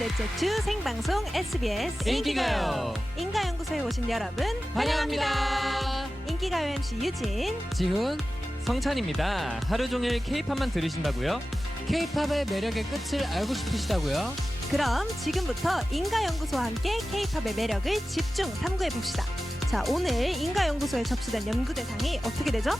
넷째 주 생방송 SBS 인기가요. 인가연구소에 오신 여러분 환영합니다. 인기가요 MC 유진 지훈 성찬입니다. 하루 종일 K-팝만 들으신다고요? K-팝의 매력의 끝을 알고 싶으시다고요? 그럼 지금부터 인가연구소와 함께 K-팝의 매력을 집중 탐구해 봅시다. 자 오늘 인가연구소에 접수된 연구 대상이 어떻게 되죠?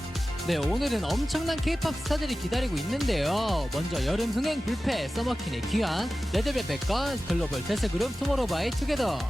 네 오늘은 엄청난 K-팝 스타들이 기다리고 있는데요 먼저 여름 흥행 불패 서머킨의 귀한 레드벨벳과 글로벌 대세 그룹 투모로우바이 투게더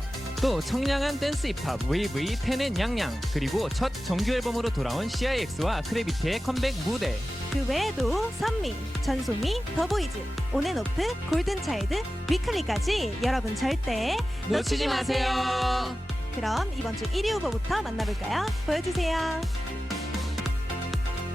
또 청량한 댄스 힙합 VV 텐앤 양양 그리고 첫 정규 앨범으로 돌아온 CIX와 크래비티의 컴백 무대 그 외에도 선미, 전소미, 더보이즈, 온앤오프, 골든차일드, 위클리까지 여러분 절대 놓치지 마세요. 그럼 이번 주 1위 후보부터 만나볼까요? 보여주세요.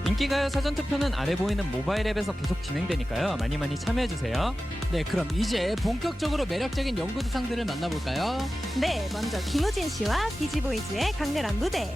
인기가요 사전투표는 아래 보이는 모바일 앱에서 계속 진행되니까요. 많이 많이 참여해주세요. 네 그럼 이제 본격적으로 매력적인 연구 대상들을 만나볼까요? 네, 먼저 김우진 씨와 비지보이즈의 강렬한 무대.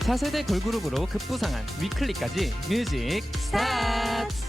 4세대 걸그룹으로 급부상한 위클리까지 뮤직 스타트!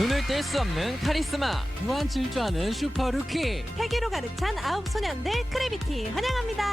눈을 뗄 수 없는 카리스마 무한 질주하는 슈퍼 루키 패기로 가득 찬 아홉 소년들 크래비티 환영합니다.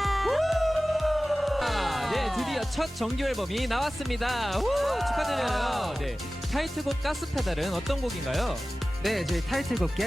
아, 네, 드디어 첫 정규 앨범이 나왔습니다. 우, 축하드려요. 네, 타이틀곡 가스 페달은 어떤 곡인가요? 네, 저희 타이틀곡 겟.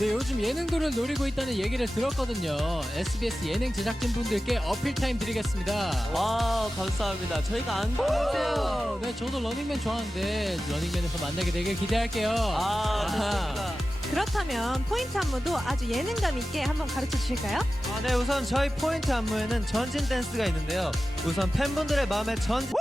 네 요즘 예능도를 노리고 있다는 얘기를 들었거든요 SBS 예능 제작진 분들께 어필 타임 드리겠습니다 와 감사합니다. 저희가 안 안녕하세요 네 저도 러닝맨 좋아하는데 러닝맨에서 만나게 되길 기대할게요 아 좋습니다. 그렇다면 포인트 안무도 아주 예능감 있게 한번 가르쳐 주실까요? 아, 네 우선 저희 포인트 안무에는 전진 댄스가 있는데요. 우선 팬분들의 마음에 전진.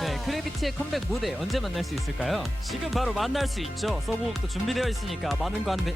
네, 크래비티의 컴백 무대 언제 만날 수 있을까요? 지금 바로 만날 수 있죠. 서브곡도 준비되어 있으니까 많은 관대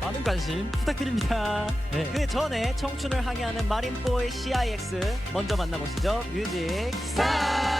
많은 관심 부탁드립니다. 네. 그 전에 청춘을 항해하는 마린보이 CIX 먼저 만나보시죠. 뮤직 스타트.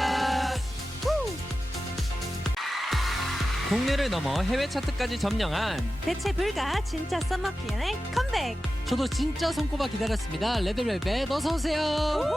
국내를 넘어 해외 차트까지 점령한 대체 불가 진짜 썸머키의 컴백. 저도 진짜 손꼽아 기다렸습니다 레드벨벳 어서 오세요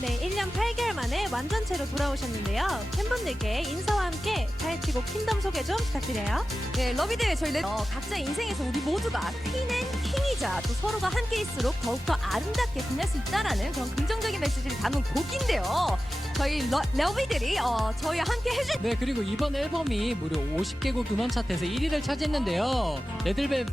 네, 1년 8개월 만에 완전체로 돌아오셨는데요. 팬분들께 인사와 함께 타이틀곡 킹덤 소개 좀 부탁드려요. 네, 러비대회 저희 네, 어, 각자 인생에서 우리 모두가 퀸앤 킹이자 또 서로가 함께일수록 더욱더 아름답게 빛날 수 있다라는 그런 긍정적인 메시지를 담은 곡인데요. 저희 러, 러비들이 어, 저희와 함께 해줄 네 그리고 이번 앨범이 무려 50개국 음원 차트에서 1위를 차지했는데요 레드벨,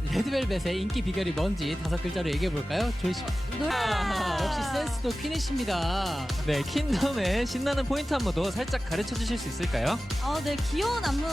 레드벨벳의 인기 비결이 뭔지 다섯 글자로 얘기해볼까요? 조이씨 노래. 아, 역시 센스도 퀸이십니다 네, 킹덤의 신나는 포인트 안무도 살짝 가르쳐 주실 수 있을까요? 어, 네, 귀여운 안무.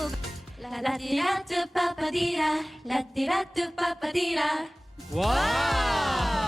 라디라뚜 빠빠디라 라디라뚜 빠빠디라 와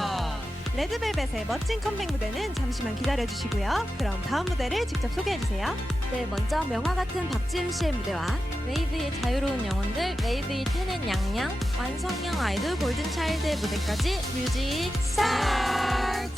레드벨벳의 멋진 컴백 무대는 잠시만 기다려주시고요. 그럼 다음 무대를 직접 소개해주세요. 네, 먼저 명화 같은 박지은 씨의 무대와 웨이브의 자유로운 영혼들, 웨이브의 텐앤 양양, 완성형 아이돌 골든차일드의 무대까지 뮤직 스타트!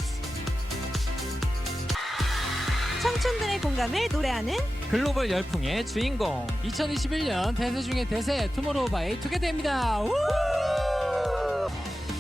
청춘들의 공감을 노래하는 글로벌 열풍의 주인공 2021년 대세 중의 대세 투모로우 바이 투게더입니다 우!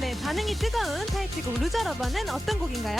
네 반응이 뜨거운 타이틀곡 루저러버는 어떤 곡인가요?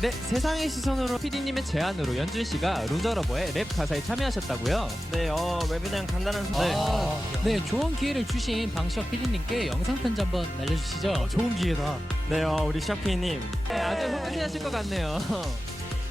네, 세상의 시선으로 PD님의 제안으로 연준 씨가 루저러버의 랩 가사에 참여하셨다고요? 네, 어 웹이랑 간단한 소개. 아, 네 좋은 기회를 주신 방시혁 PD님께 영상 편지 한번 날려주시죠 좋은 기회다. 네, 어, 우리 샤피님. 네, 아주 흐뭇해하실 것 같네요.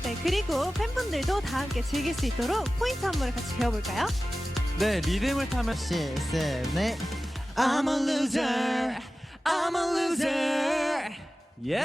네 그리고 팬분들도 다 함께 즐길 수 있도록 포인트 안무를 같이 배워볼까요? 네, 리듬을 타면 네. I'm a loser. I'm a loser. 예.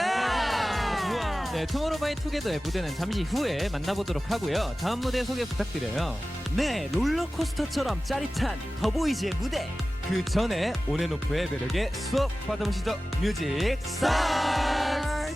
네, 투모로우바이 투게더의 무대는 잠시 후에 만나보도록 하고요. 다음 무대 소개 부탁드려요. 네, 롤러코스터처럼 짜릿한 더보이즈의 무대. 그 전에 온앤오프의 매력에 수업 받아보시죠. 뮤직 스타트.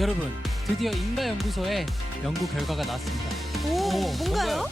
여러분 드디어 인가연구소에 연구 결과가 나왔습니다 오, 뭔가요?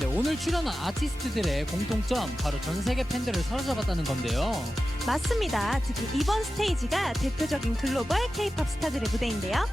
네, 오늘 출연한 아티스트들의 공통점 바로 전 세계 팬들을 사로잡았다는 건데요 맞습니다. 특히 이번 스테이지가 대표적인 글로벌 K-팝 스타들의 무대인데요.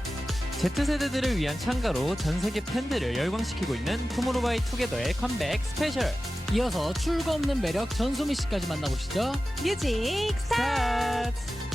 Z세대들을 위한 참가로 전 세계 팬들을 열광시키고 있는 투모로우바이 투게더의 컴백 스페셜. 이어서 출구 없는 매력 전소미 씨까지 만나보시죠 뮤직 스타트!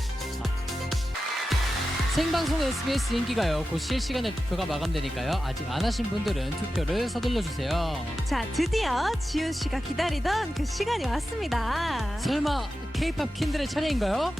생방송 SBS 인기가요. 곧 실시간에 투표가 마감되니까요. 아직 안 하신 분들은 투표를 서둘러 주세요. 자, 드디어 지훈 씨가 기다리던 그 시간이 왔습니다. 설마 K-팝 킨들의 차례인가요?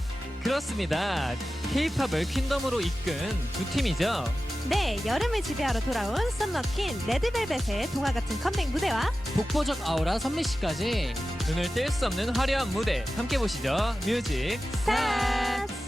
그렇습니다. K-팝을 퀸덤으로 이끈 두 팀이죠. 네, 여름을 지배하러 돌아온 썸머킨 레드벨벳의 동화 같은 컴백 무대와 독보적 아우라 선미 씨까지 눈을 뗄 수 없는 화려한 무대 함께 보시죠. 뮤직 스타트!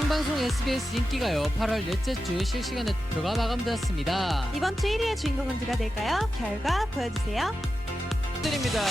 생방송 SBS 인기가요. 8월 넷째 주 실시간에 투표가 마감되었습니다. 이번 주 1위의 주인공은 누가 될까요? 결과 보여주세요. 드립니다.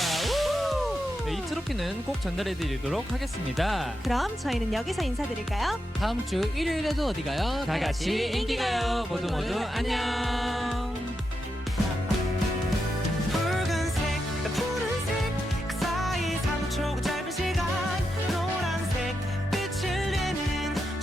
네, 이 트로피는 꼭 전달해 드리도록 하겠습니다. 그럼 저희는 여기서 인사드릴까요? 다음 주 일요일에도 어디 가요? 다 같이 인기가요. 모두 모두 안녕.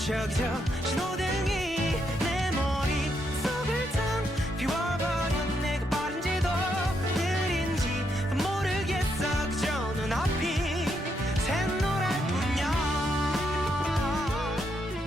척척